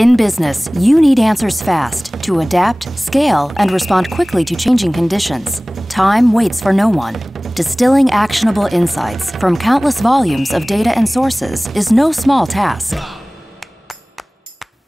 In business, you need answers fast to adapt, scale, and respond quickly to changing conditions. Time waits for no one. Distilling actionable insights from countless volumes of data and sources is no small task.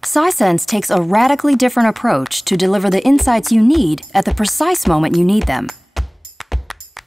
Sisense takes a radically different approach to deliver the insights you need at the precise moment you need them.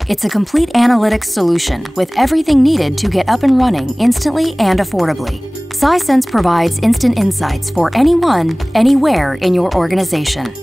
It's a complete analytics solution with everything needed to get up and running instantly and affordably. Sisense provides instant insights for anyone, anywhere in your organization.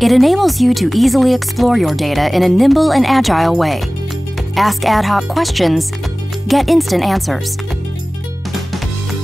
It enables you to easily explore your data in a nimble and agile way. Ask ad hoc questions, get instant answers.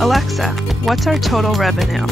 Alexa, what's our total revenue?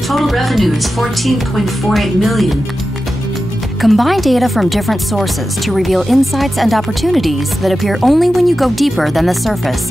Total revenue is 14.48 million. Combine data from different sources to reveal insights and opportunities that appear only when you go deeper than the surface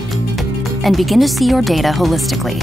and begin to see your data holistically.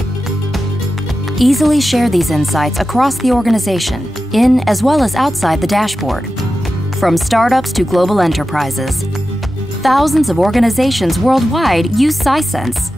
Easily share these insights across the organization, in as well as outside the dashboard. From startups to global enterprises, thousands of organizations worldwide use Sisense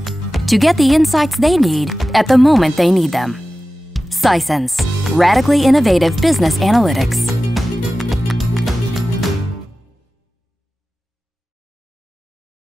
to get the insights they need at the moment they need them. Sisense, radically innovative business analytics.